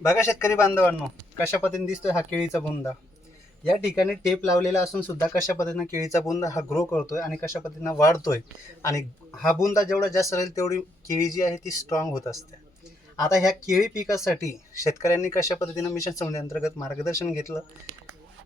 बघा शेतकरी बांधवांनो कशा पद्धतीने दिसतोय हा केळीचा बुंदा. या ठिकाणी टेप लावलेला असून सुद्धा कशा पद्धतीनं केळीचा बुंदा हा ग्रो करतोय आणि कशा पद्धतीनं वाढतोय. आणि हा बुंदा जेवढा जास्त राहील तेवढी केळी जी आहे ती स्ट्रॉंग होत असते. आता ह्या केळी पिकासाठी शेतकऱ्यांनी कशा पद्धतीनं मिशन संस्थेअंतर्गत मार्गदर्शन घेतलं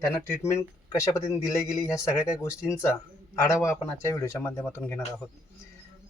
त्यांना ट्रीटमेंट कशा पद्धतीने दिली गेली ह्या सगळ्या काही गोष्टींचा आढावा आपण आजच्या व्हिडिओच्या माध्यमातून घेणार आहोत.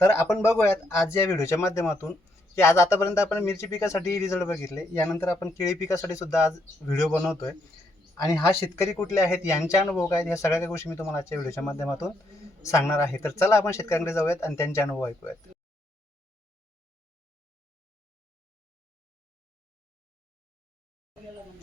तर आपण बघूयात आज या व्हिडिओच्या माध्यमातून की आज आतापर्यंत आपण मिरची पिकासाठी रिझल्ट बघितले. यानंतर आपण केळी पिकासाठी सुद्धा आज व्हिडिओ बनवतोय. आणि हा शेतकरी कुठले आहेत यांचे अनुभव काय ह्या सगळ्या काही गोष्टी मी तुम्हाला आजच्या व्हिडिओच्या माध्यमातून सांगणार आहे. तर चला आपण शेतकऱ्यांकडे जाऊयात आणि त्यांचे अनुभव ऐकूयात.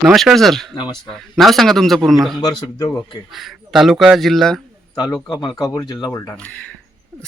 नमस्कार सर. नमस्कार. नाव सांगा तुमचं पूर्ण. दिगंबर सुखदेव ओके तालुका जिल्हा? तालुका मलकापूर जिल्हा बुलढाणा.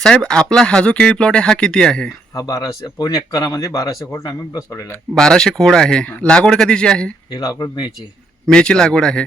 साहेब आपला हा जो केळी प्लॉट आहे हा किती आहे? हा बाराशे पोन एकरामध्ये बाराशे खोट आम्ही बसवलेला आहे. बाराशे खोड आहे. लागवड कधीची आहे? ही लागवड मेची. मेची लागवड आहे.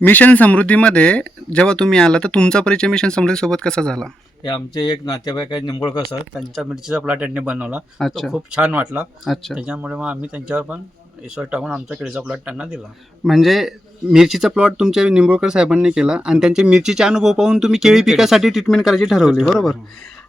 मिशन समृद्धीमध्ये जेव्हा तुम्ही आला तर तुमचा परिचय मिशन समृद्धी सोबत कसा झाला? हे आमचे एक नातेवाईक आहे निंबोळकर सर. त्यांच्या मिरचीचा प्लॉट त्यांनी बनवला. अच्छा. तो खूप छान वाटला. अच्छा. त्याच्यामुळे मग आम्ही त्यांच्यावर पण विश्वास टाकून आमचा केळीचा प्लॉट त्यांना दिला. म्हणजे मिरचीचा प्लॉट तुमच्या निंबोळकर साहेबांनी केला आणि त्यांचे मिरचीचे अनुभव पाहून तुम्ही केळी पिकासाठी ट्रीटमेंट करायची ठरवली बरोबर?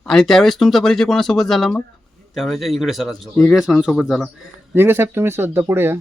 आणि त्यावेळेस तुमचा परिचय कोणासोबत झाला मग? त्यावेळी ते इंगडे सरांसोबत. इंग्रज सरांसोबत झाला. इंग्रज साहेब तुम्ही सध्या पुढे या.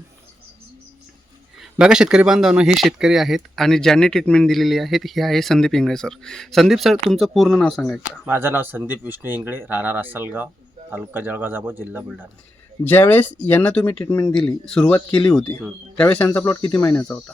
बघा शेतकरी बांधवांनो हे शेतकरी आहेत आणि ज्यांनी ट्रीटमेंट दिलेली आहे हे आहे संदीप इंगळे सर. संदीप सर तुमचं पूर्ण नाव सांगा एकदा. माझं नाव संदीप विष्णू इंगळे राहणार असलगाव तालुका जळगाव जामो जिल्हा बुलढाणा. ज्यावेळेस यांना तुम्ही ट्रीटमेंट दिली सुरुवात केली होती हं. त्यावेळेस यांचा प्लॉट किती महिन्याचा होता?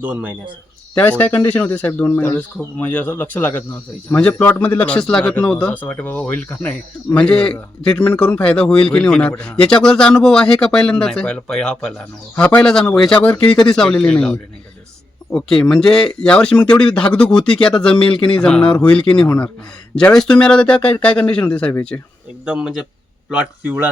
दोन महिन्याचं. त्यावेळेस काय कंडिशन होती साहेब दोन महिने? त्यावेळेस खूप म्हणजे असं लक्ष लागत नव्हतं याच्यामध्ये. म्हणजे प्लॉटमध्ये लक्षच लागत नव्हतं? असं वाटतं बाबा होईल का नाही? म्हणजे ट्रीटमेंट करून फायदा होईल की होईल नाही की होणार? नाही, हां. याच्या अगोदरचा अनुभव आहे का पहिल्यांदाच? नाही, आहे पहिला पहिला हा पहिला अनुभव. हा पहिलाच अनुभव. याच्या अगोदर केळी कधीच लावलेली नाही लावली नाही कधीच. ओके म्हणजे यावर्षी मग तेवढी धाकधूक होती की आता जमेल की नाही जमणार हां. होईल की नाही होणार? ज्यावेळेस तुम्ही आला होता त्या काय काय कंडिशन होती साहेब याची? एकदम म्हणजे प्लॉट पिवळा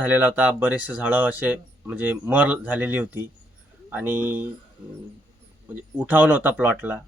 झालेला होता. बरेचसे झाडं असे म्हणजे मर झालेली होती. आणि म्हणजे उठाव नव्हता प्लॉटला.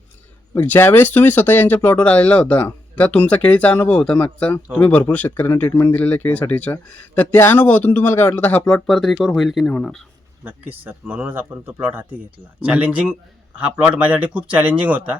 मग ज्यावेळेस तुम्ही स्वतः यांच्या प्लॉटवर आलेला होता त्या तुमचा केळीचा अनुभव होता मागचा? तुम्ही भरपूर शेतकऱ्यांना ट्रीटमेंट दिलेल्या केळीसाठीच्या तर त्या अनुभवातून तुम्हाला काय वाटलं तर हा प्लॉट परत रिकवर होईल की नाही होणार? नक्कीच सर. म्हणूनच आपण तो प्लॉट हाती घेतला. चॅलेंजिंग हा प्लॉट माझ्यासाठी खूप चॅलेंजिंग होता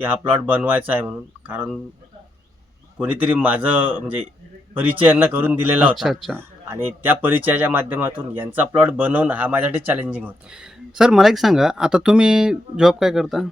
की हा प्लॉट बनवायचा आहे म्हणून. कारण कोणीतरी माझं म्हणजे परिचय यांना करून दिलेला अच्छा होता. अच्छा. आणि त्या परिचयाच्या माध्यमातून यांचा प्लॉट बनवणं हा माझ्यासाठी चॅलेंजिंग होता. सर मला एक सांगा आता तुम्ही जॉब काय करता?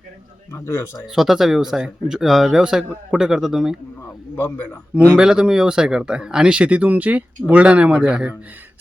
माझा व्यवसाय. आहे. स्वतःचा व्यवसाय. ज- अं, व्यवसाय कुठे करता तुम्ही? बॉम्बेला. मुंबईला तुम्ही व्यवसाय करताय. आणि शेती तुमची बुलढाण्यामध्ये आहे.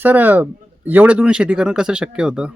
सर अं, एवढे दुरून शेती करणं कसं शक्य होतं?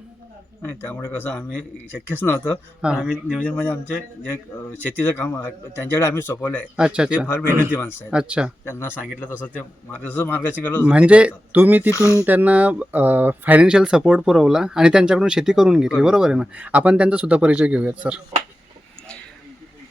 नाही त्यामुळे कसं आम्ही शक्यच नव्हतं. आम्ही नियोजन म्हणजे आमचे जे शेतीचं काम आहे, त्यांच्याकडे आम्ही सोपवलं आहे. अच्छा ते फार मेहनती माणसं आहेत. अच्छा. त्यांना सांगितलं तसं ते मार्ग जसं मार्गदर्शन केलं म्हणजे. तुम्ही तिथून त्यांना फायनान्शियल सपोर्ट पुरवला आणि त्यांच्याकडून शेती करून घेतली. बरोबर आहे ना? आपण त्यांचा सुद्धा परिचय घेऊयात सर.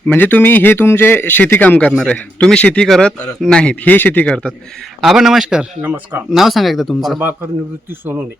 म्हणजे तुम्ही हे तुमचे शेती काम करणार आहे. तुम्ही शेती करत नाहीत हे शेती करतात. आबा नमस्कार. नमस्कार. नाव सांगा एकदा तुमचं. प्रभाकर निवृत्ती सोनवणे.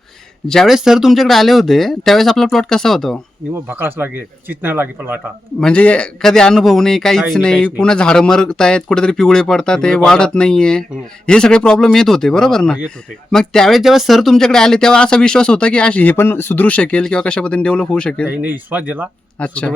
ज्यावेळेस सर तुमच्याकडे आले होते त्यावेळेस आपला प्लॉट कसा होता? निव भकास लागे चितण्या लागे पलाटा. म्हणजे कधी अनुभव नाही काहीच काही नाही नाही, काहीच पुन्हा झाडं मरतायत कुठेतरी पिवळे पडतात ते पिवळे वाढत नाहीये. हम्म. हे सगळे प्रॉब्लेम येत होते बरोबर ना? येत होते. मग त्यावेळेस जेव्हा सर तुमच्याकडे आले तेव्हा असा विश्वास होता की अशी हे पण सुधरू शकेल किंवा कशा पद्धतीने डेव्हलप होऊ शकेल? विश्वास दिला. अच्छा.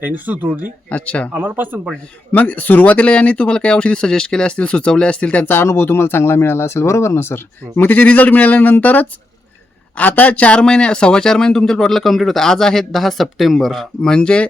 त्यांनी अच्छा. आम्हाला पसंत पडली. मग सुरुवातीला यांनी तुम्हाला काही औषधी सजेस्ट केल्या असतील सुचवल्या असतील त्यांचा अनुभव तुम्हाला चांगला मिळाला असेल बरोबर ना सर मग त्याचे रिझल्ट मिळाल्यानंतरच आता चार महिने सव्वा चार महिने तुमच्या प्लॉटला कंप्लीट होतं. आज आहे दहा सप्टेंबर. म्हणजे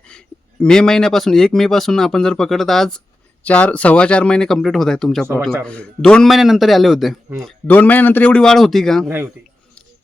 मे महिन्यापासून एक मे पासून आपण जर पकडत आज चार सव्वा चार महिने कंप्लीट होत आहेत तुमच्या प्लॉटला. दोन महिन्यानंतर आले होते. दोन महिन्यानंतर एवढी वाढ होती का? नाही होती.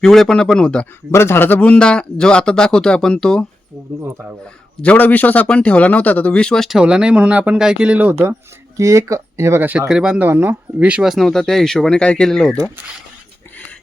पिवळेपणा पण होता. बरं झाडाचा बुंदा जो आता दाखवतोय आपण तो नव्हता एवढा. जेवढा विश्वास आपण ठेवला नव्हता तर तो विश्वास ठेवला नाही म्हणून आपण काय केलेलं होतं की एक हे बघा शेतकरी बांधवांनो विश्वास नव्हता त्या हिशोबाने काय केलेलं होतं.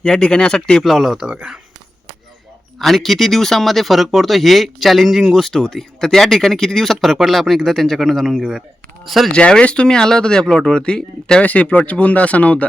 या ठिकाणी असा टेप लावला होता बघा. आणि किती दिवसांमध्ये फरक पडतो हे चॅलेंजिंग गोष्ट होती. तर त्या ठिकाणी किती दिवसात फरक पडला आपण एकदा त्यांच्याकडनं जाणून घेऊयात. सर ज्यावेळेस तुम्ही आला होता त्या प्लॉटवरती त्यावेळेस हे प्लॉटची बुंदा असा नव्हता.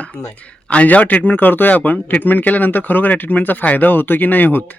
आणि जेव्हा ट्रीटमेंट करतोय आपण ट्रीटमेंट केल्यानंतर खरोखर या ट्रीटमेंटचा फायदा होतो की नाही होत?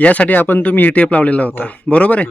यासाठी आपण तुम्ही ही टेप लावलेला होता. बरोबर आहे?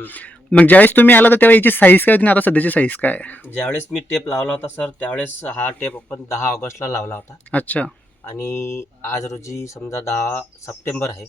मग ज्यावेळेस तुम्ही आला तर तेव्हा याची साईज काय होती आणि आता सध्याची साईज काय आहे? ज्यावेळेस मी टेप लावला होता सर त्यावेळेस हा टेप आपण दहा ऑगस्टला लावला होता. अच्छा. आणि आज रोजी समजा दहा सप्टेंबर आहे.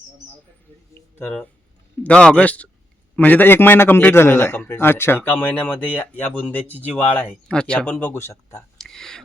तर दहा ऑगस्ट म्हणजे एक महिना कंप्लीट झालेला आहे. अच्छा. एका महिन्यामध्ये या- या बुंद्याची जी वाढ आहे ती अच्छा. आपण बघू शकता.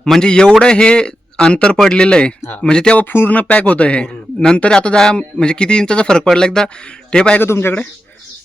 म्हणजे एवढं हे अंतर पडलेलं आहे. हा. म्हणजे तेव्हा पूर्ण पॅक होतं हे. पूर्ण. नंतर आता जा म्हणजे किती इंचाचा फरक पडला एकदा? टेप आहे का तुमच्याकडे?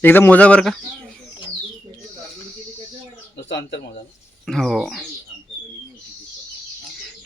एकदा मोजा बरं का? नुसतं अंतर मोजा हो.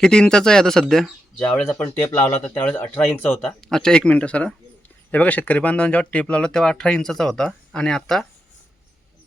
किती इंचाचा आहे आता सध्या? ज्यावेळेस आपण टेप लावला तर त्यावेळेस अठरा इंच होता. अच्छा एक मिनटं सर हे. बघा शेतकरी बांधवांना जेव्हा टेप लावला तेव्हा अठरा इंचाचा होता. आणि आता?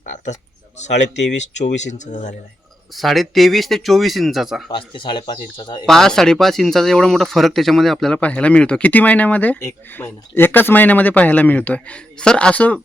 आता साडे तेवीस चोवीस इंचाचा झालेला आहे. साडे तेवीस ते चोवीस इंचाचा. पाच ते साडेपाच इंचाचा एका पाच साडेपाच इंचाचा एवढा मोठा फरक त्याच्यामध्ये आपल्याला पाहायला मिळतो. किती महिन्यामध्ये? एक महिना. एकाच महिन्यामध्ये पाहायला मिळतोय. सर असं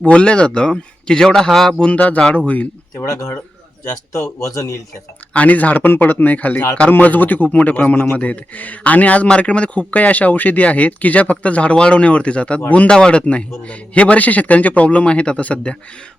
बोललं जातं की जेवढा हा बुंदा जाड होईल तेवढा घड जास्त वजन येईल त्याचा. आणि झाड पण पडत नाही खाली झाड पण कारण पडत मजबूती नाही. खूप मोठ्या मजबूती प्रमाणामध्ये खूप येते. आणि आज मार्केटमध्ये खूप काही अशा औषधी आहेत की ज्या फक्त झाड वाढवण्यावरती जातात वाढ- बुंदा वाढत नाही. हे बरेचसे शेतकऱ्यांचे प्रॉब्लेम आहेत आता सध्या.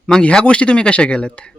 मग ह्या गोष्टी तुम्ही कशा केल्यात?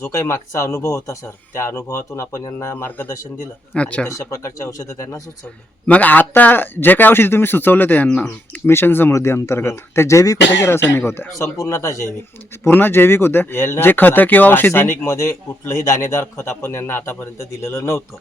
जो काही मागचा अनुभव होता सर त्या अनुभवातून आपण यांना मार्गदर्शन दिलं आणि अच्छा. तशा प्रकारचे औषधं त्यांना सुचवले. मग आता जे काही औषधी तुम्ही सुचवले ते यांना मिशन समृद्धी अंतर्गत ते जैविक होत्या की रासायनिक होत्या संपूर्णतः जैविक. पूर्ण जैविक होत्या यांना जे खतं किंवा औषधी रासायनिकमध्ये कुठलंही दाणेदार खत आपण यांना आतापर्यंत दिलेलं नव्हतं.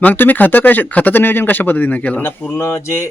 मग तुम्ही खतं कशा खताचं नियोजन कशा पद्धतीने केलं? त्यांना पूर्ण जे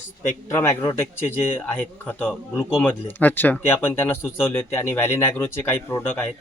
स्पेक्ट्रम ॲग्रोटेकचे जे आहेत खतं ग्लुकोमधले अच्छा. ते आपण त्यांना सुचवले ते आणि व्हॅलिन ॲग्रोचे काही प्रोडक्ट आहेत.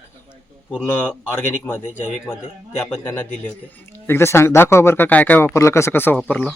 पूर्ण ऑर्गॅनिकमध्ये जैविकमध्ये ते आपण त्यांना दिले होते. एकदा सांग दाखवा बरं का काय काय वापरलं कसं कसं वापरलं.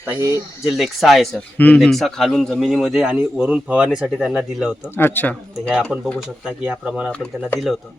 आता हे जे लेक्सा आहे सर हम्म. लेक्सा खालून जमिनीमध्ये आणि वरून फवारणीसाठी त्यांना दिलं होतं. अच्छा. तर हे आपण बघू शकता की याप्रमाणे आपण त्यांना दिलं होतं.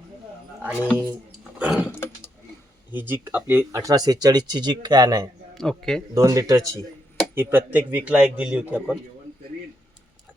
आणि ही जी आपली अठरा सेहेचाळीसची जी कॅन आहे ओके. दोन लिटरची ही प्रत्येक वीकला एक दिली होती आपण.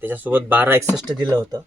त्याच्यासोबत बारा एकसष्ट दिलं होतं.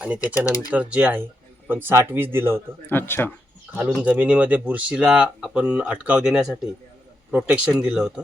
आणि त्याच्यानंतर जे आहे आपण साठ वीस दिलं होतं. अच्छा. खालून जमिनीमध्ये बुरशीला आपण अटकाव देण्यासाठी प्रोटेक्शन दिलं होतं.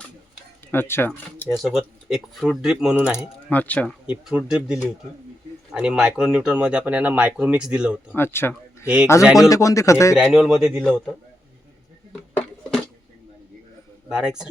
अच्छा. यासोबत एक फ्रूट ड्रिप म्हणून आहे. अच्छा. ही फ्रूट ड्रिप दिली होती. आणि मायक्रो मध्ये आपण यांना मायक्रोमिक्स दिलं होतं. अच्छा. हे अजून कोणते कोणते खतं आहेत? ग्रॅन्युअलमध्ये दिलं होतं.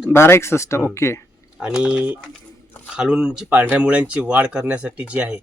बारा एकसष्ट हम्म. ओके. आणि खालून जी पांढऱ्या मुळ्यांची वाढ करण्यासाठी जी आहे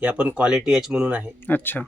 हे आपण क्वालिटी एच म्हणून आहे. अच्छा.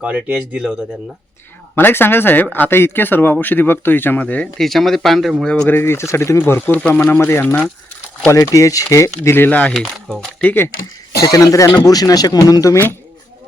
क्वालिटी एच दिलं होतं त्यांना. मला एक सांगा साहेब आता इतके सर्व औषधी बघतो हिच्यामध्ये तर हिच्यामध्ये पांढरे मुळे वगैरे याच्यासाठी तुम्ही भरपूर प्रमाणामध्ये यांना क्वालिटी एच हे दिलेलं आहे. हो. ठीक आहे? त्याच्यानंतर यांना बुरशीनाशक म्हणून तुम्ही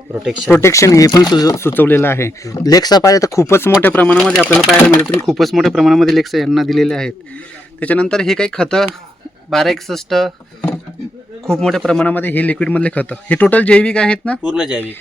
प्रोटेक्शन प्रोटेक्शन हे पण सुच सुचवलेलं आहे. लेक्सा पाहिजे तर खूपच मोठ्या प्रमाणामध्ये आपल्याला पाहायला मिळतं तुम्ही खूपच मोठ्या प्रमाणामध्ये लेक्सा यांना दिलेले आहेत. त्याच्यानंतर हे काही खतं बारा एकसष्ट खूप मोठ्या प्रमाणामध्ये हे लिक्विडमधले खतं. हे टोटल जैविक आहेत ना? पूर्ण जैविक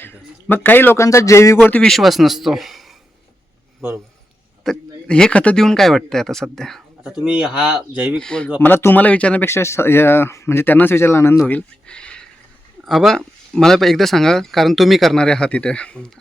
मग काही लोकांचा जैविकवरती विश्वास नसतो. बरोबर. तर हे खतं देऊन काय वाटतंय आता सध्या? आता तुम्ही हा जैविक जो मला तुम्हाला विचारण्यापेक्षा स- या- म्हणजे त्यांनाच विचारायला आनंद होईल. आबा मला प- एकदा सांगा कारण तुम्ही करणारे आहात तिथे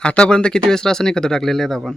आतापर्यंत किती वेळेस रासायनिक खतं टाकलेले आहेत आपण?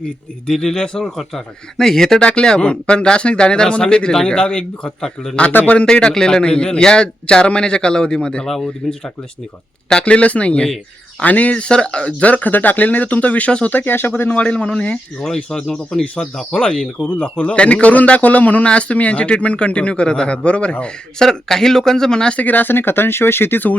दिलेले सर्व खत टाकले नाही हे तर टाकले आपण पण रासायनिक दाणेदार म्हणून काही रासायनिक दिलेले का? दाणेदार एक बी खत टाकलं नाही. आतापर्यंतही टाकलेलं टाकलेलं नाही. या चार महिन्याच्या कालावधीमध्ये. ओधी म्हणजे टाकलंच नाही खत. टाकलेलंच नाहीये. नाही. आणि सर जर खतं टाकलेलं नाही तर तुमचा विश्वास होता की अशा पद्धतीने वाढेल म्हणून हे? एवढा विश्वास नव्हता पण विश्वास दाखवला येईन करून दाखवलं. त्यांनी करून दाखवलं म्हणून आज तुम्ही यांची. ट्रीटमेंट कंटिन्यू करत. आहात. बरोबर आहे. हो. सर काही लोकांचं म्हणणं असतं की रासायनिक खतांशिवाय शेतीच होऊ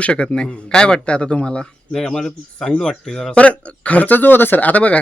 शकत नाही. हम्म. काय वाटतं आता तुम्हाला? नाही आम्हाला चांगलं वाटतं जरा बरं खर्च जो होता सर आता बघा.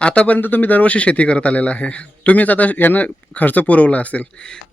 आतापर्यंत तुम्ही दरवर्षी शेती करत आलेला आहे. तुम्हीच आता यांना खर्च पुरवला असेल.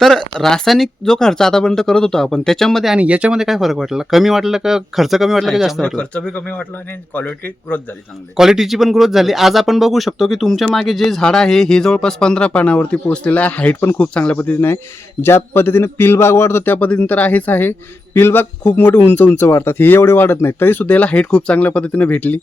तर रासायनिक जो खर्च आतापर्यंत करत होतो आपण त्याच्यामध्ये आणि याच्यामध्ये काय फरक वाटला? कमी वाटलं का खर्च कमी वाटला का जास्त वाटला? खर्च बी कमी वाटला आणि क्वालिटी ग्रोथ झाली चांगली. क्वालिटीची पण ग्रोथ झाली. आज आपण बघू शकतो की तुमच्या मागे जे झाड आहे हे जवळपास पंधरा पानावरती पोहोचलेलं आहे. हाईट पण खूप चांगल्या पद्धतीने आहे. ज्या पद्धतीने पिलबाग वाढतो त्या पद्धतीने तर आहेच आहे. पिलबाग खूप मोठे उंच उंच वाढतात. हे एवढे वाढत नाहीत. तरी सुद्धा याला हाईट खूप चांगल्या पद्धतीने भेटली.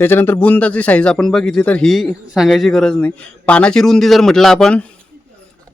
त्याच्यानंतर बुंदाची साईज आपण बघितली तर ही सांगायची गरज नाही. पानाची रुंदी जर म्हटलं आपण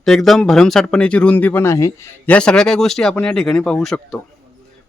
तर एकदम भरमसाठपणाची रुंदी पण आहे. या सगळ्या काही गोष्टी आपण या ठिकाणी पाहू शकतो.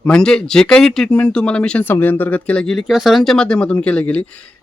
म्हणजे जे काही ट्रीटमेंट तुम्हाला मिशन समृद्धी अंतर्गत केल्या गेली किंवा सरांच्या माध्यमातून केल्या गेली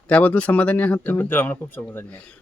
त्याबद्दल समाधानी आहात तुम्ही?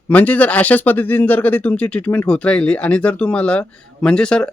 म्हणजे जर अशाच पद्धतीने जर कधी तुमची ट्रीटमेंट होत राहिली आणि जर तुम्हाला म्हणजे सर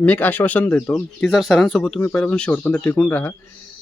मी एक आश्वासन देतो की जर सरांसोबत तुम्ही पहिल्यापासून शेवटपर्यंत टिकून राहा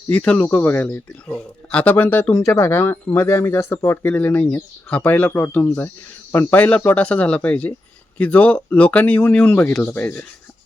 इथं लोक बघायला येतील. हो. आतापर्यंत तुमच्या भागामध्ये आम्ही जास्त प्लॉट केलेले नाही आहेत हा पहिला प्लॉट तुमचा आहे. पण पहिला प्लॉट असा झाला पाहिजे की जो लोकांनी येऊन येऊन बघितला पाहिजे.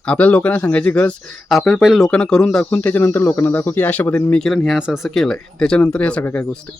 आपल्याला लोकांना सांगायची गरज आपल्याला पहिले लोकांना करून दाखवून त्याच्यानंतर लोकांना दाखवू की अशा पद्धतीने मी केलं आणि हे असं असं केलं आहे त्याच्यानंतर ह्या सगळ्या काही गोष्टी.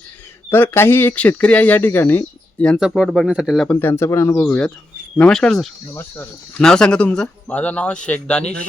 तर काही एक शेतकरी आहे या ठिकाणी यांचा प्लॉट बघण्यासाठी. आपण त्यांचा पण अनुभव घेऊयात. नमस्कार सर. नमस्कार. नाव सांगा तुमचं? माझं नाव शेख दानिश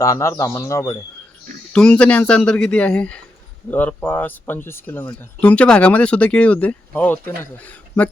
राहणार दामणगाव बडे. तुमचं आणि यांचं अंतर किती आहे? जवळपास पंचवीस किलोमीटर. तुमच्या भागामध्ये सुद्धा केळी होते? हो होते ना सर. मग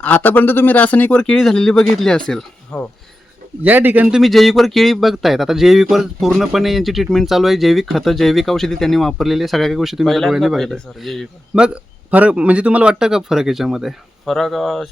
आतापर्यंत तुम्ही रासायनिकवर केळी झालेली बघितली असेल. हो. या ठिकाणी तुम्ही जैविकवर केळी बघतायत. आता जैविकवर पूर्णपणे यांची ट्रीटमेंट चालू आहे. जैविक खतं जैविक औषधी त्यांनी वापरलेली आहे. सगळ्या काही गोष्टी तुम्ही आता पहिल्यांदा डोळ्यांनी पाहिलं बघताय सर मग फरक म्हणजे तुम्हाला वाटतं का फरक याच्यामध्ये? फरक अं,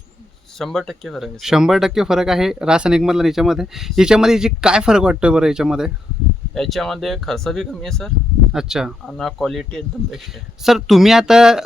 शंभर टक्के फरक आहे. शंभर टक्के फरक आहे रासायनिकमधला आणि याच्यामध्ये. याच्यामध्ये याची काय फरक वाटतोय बरं याच्यामध्ये? याच्यामध्ये खर्च बी कमी आहे सर. अच्छा. आणि क्वालिटी एकदम बेस्ट आहे. सर तुम्ही आता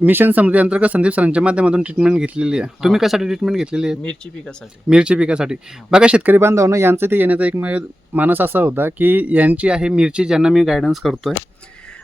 मिशन समृद्धी अंतर्गत संदीप सरांच्या माध्यमातून ट्रीटमेंट घेतलेली आहे. तुम्ही कशासाठी ट्रीटमेंट घेतलेली आहे? मिरची पिकासाठी. मिरची पिकासाठी. बघा शेतकरी बांधवांना यांचं ते येण्याचा एक मा- मानस असा होता की यांची आहे मिरची ज्यांना मी गायडन्स करतोय.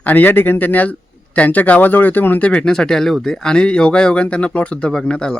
आणि या ठिकाणी त्यांनी आज त्यांच्या गावाजवळ येते म्हणून ते भेटण्यासाठी आले होते. आणि योगायोगाने त्यांना प्लॉट सुद्धा बघण्यात आला.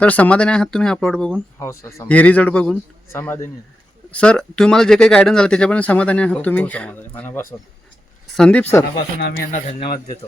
तर समाधानी आहात तुम्ही हा प्लॉट बघून? हो सर सम- हे रिझल्ट बघून? समाधानी. आहे. सर तुम्हाला जे काही गायडन्स झालं त्याच्यापर्यंत समाधानी आहात तुम्ही खूप समाधान. आहे. मनापासून. संदीप सर. मनापासून आम्ही यांना धन्यवाद देतो.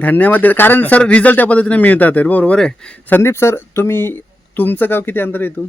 धन्यवाद देतो. कारण सर रिझल्ट त्या पद्धतीने मिळतात आहे, बरोबर आहे. संदीप सर तुम्ही तुमचं गाव किती अंतर आहे इथून?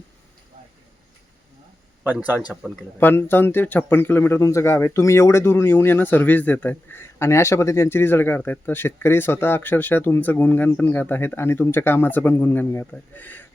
पंचावन्न छप्पन किलोमीटर. पंचावन्न ते छप्पन किलोमीटर तुमचं गाव आहे. तुम्ही एवढे दुरून येऊन यांना सर्व्हिस देत आहेत आणि अशा पद्धतीने यांची रिझल्ट काढतायत. तर शेतकरी स्वतः अक्षरशः तुमचं गुणगान पण गात आहेत आणि तुमच्या कामाचं पण गुणगान गात आहेत.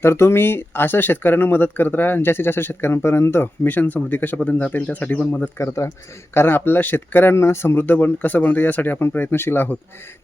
तर तुम्ही असं शेतकऱ्यांना मदत करत राहा आणि जास्तीत जास्त शेतकऱ्यांपर्यंत मिशन समृद्धी कशा पद्धतीने जाता येईल त्यासाठी पण मदत करत राहा. कारण आपल्याला शेतकऱ्यांना समृद्ध बन कसं बनतं यासाठी आपण प्रयत्नशील आहोत.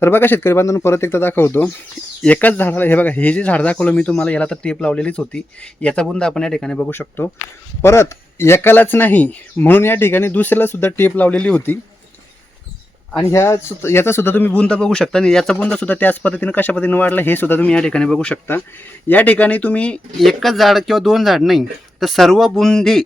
तर बघा शेतकरी बांधवांना परत एकदा दाखवतो. एकाच झाडाला हे बघा हे जे झाड दाखवलं मी तुम्हाला याला तर टेप लावलेलीच होती. याचा बुंद आपण या ठिकाणी बघू शकतो. परत एकालाच नाही म्हणून या ठिकाणी दुसऱ्याला सुद्धा टेप लावलेली होती. आणि ह्या सुद्धा- याचा सुद्धा तुम्ही बुंदा बघू शकता आणि याचा बुंदा सुद्धा त्याच पद्धतीनं कशा पद्धतीनं वाढला हे सुद्धा तुम्ही या ठिकाणी बघू शकता. या ठिकाणी तुम्ही एकच झाड किंवा दोन झाड नाही तर सर्व बुंदे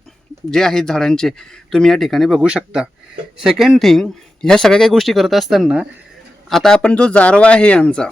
जे आहेत झाडांचे तुम्ही या ठिकाणी बघू शकता. सेकंड थिंग ह्या सगळ्या काही गोष्टी करत असताना आता आपण जो जारवा आहे यांचा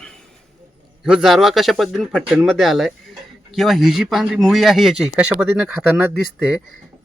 ह्यो जारवा कशा पद्धतीने फट्ट्यांमध्ये आला आहे किंवा ही जी पांढरी मुळी आहे याची कशा पद्धतीनं खाताना दिसते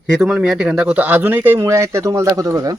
हे तुम्हाला मी या ठिकाणी दाखवतो. अजूनही काही मुळे आहेत त्या तुम्हाला दाखवतो बघा.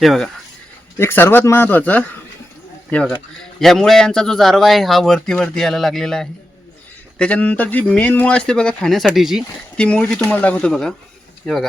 हे बघा. एक सर्वात महत्त्वाचं हे बघा. यामुळे यांचा जो जारवा आहे हा वरती वरती यायला लागलेला आहे. त्याच्यानंतर जी मेन मूळ असते बघा खाण्यासाठीची ती मूळ मी तुम्हाला दाखवतो बघा. हे बघा.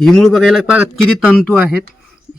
ही मूळ बघायला पहा किती तंतू आहेत.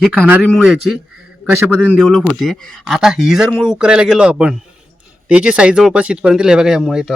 ही खाणारी मूळ याची कशा पद्धतीने डेव्हलप होते. आता ही जर मूळ उकरायला गेलो आपण त्याची साईज जवळपास इथपर्यंत हे बघा या मुळे इथं.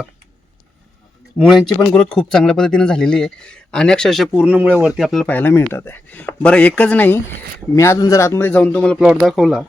मुळ्यांची पण ग्रोथ खूप चांगल्या पद्धतीने झालेली आहे. आणि अक्षरशः पूर्ण मुळे वरती आपल्याला पाहायला मिळतात आहे. बरं एकच नाही मी अजून जर आतमध्ये जाऊन तुम्हाला प्लॉट दाखवला.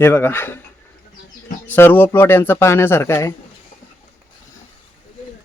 हे बघा. सर्व प्लॉट यांचा पाहण्यासारखा आहे.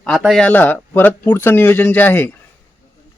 आता याला परत पुढचं नियोजन जे आहे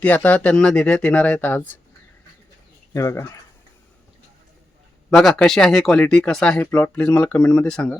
ते आता त्यांना देण्यात येणार आहेत आज. हे बघा. बघा कशी आहे क्वालिटी कसा आहे प्लॉट प्लीज मला कमेंटमध्ये सांगा.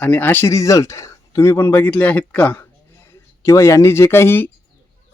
आणि अशी रिझल्ट तुम्ही पण बघितले आहेत का? किंवा यांनी जे काही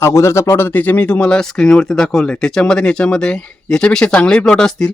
अगोदरचा प्लॉट होता त्याचे मी तुम्हाला स्क्रीनवरती दाखवलं आहे त्याच्यामध्ये याच्यामध्ये याच्यापेक्षा चांगलेही प्लॉट असतील.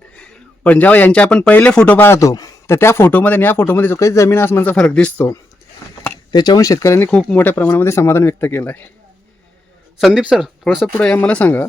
पण जेव्हा यांचे आपण पहिले फोटो पाहतो तर त्या फोटोमध्ये आणि या फोटोमध्ये जो काही जमीन आसमानचा फरक दिसतो त्याच्याहून शेतकऱ्यांनी खूप मोठ्या प्रमाणामध्ये समाधान व्यक्त केलं आहे संदीप सर थोडंसं पुढे या मला सांगा.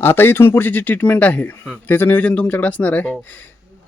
आता इथून पुढची जी ट्रीटमेंट आहे त्याचं नियोजन तुमच्याकडे असणार आहे. हो.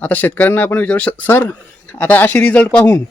आता शेतकऱ्यांना आपण विचारू सर आता अशी रिझल्ट पाहून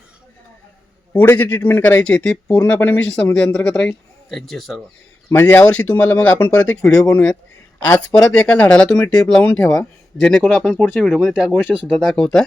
पुढे जी ट्रीटमेंट करायची आहे ती पूर्णपणे मिशन समृद्धी अंतर्गत राहील? त्यांचे सर्व. म्हणजे यावर्षी तुम्हाला मग आपण परत एक व्हिडिओ बनवूयात. आज परत एका झाडाला तुम्ही टेप लावून ठेवा जेणेकरून आपण पुढच्या व्हिडिओमध्ये त्या गोष्टी सुद्धा दाखवता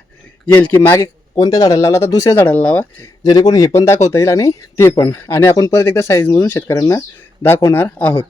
येईल. की मागे कोणत्या झाडाला लावला तर दुसऱ्या झाडाला लावा जेणेकरून हे पण दाखवता येईल आणि ते पण. आणि आपण परत एकदा साईजमधून शेतकऱ्यांना दाखवणार आहोत.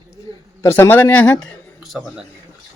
तर समाधानी आहात? समाधान.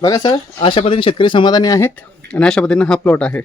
बघा सर अशा पद्धतीने शेतकरी समाधानी आहेत आणि अशा पद्धतीने हा प्लॉट आहे.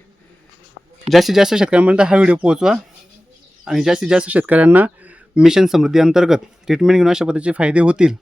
जास्तीत जास्त शेतकऱ्यांपर्यंत हा व्हिडिओ पोहोचवा. आणि जास्तीत जास्त शेतकऱ्यांना मिशन समृद्धी अंतर्गत ट्रीटमेंट घेऊन अशा पद्धतीचे फायदे होतील.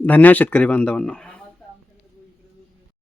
धन्यवाद शेतकरी बांधवांना.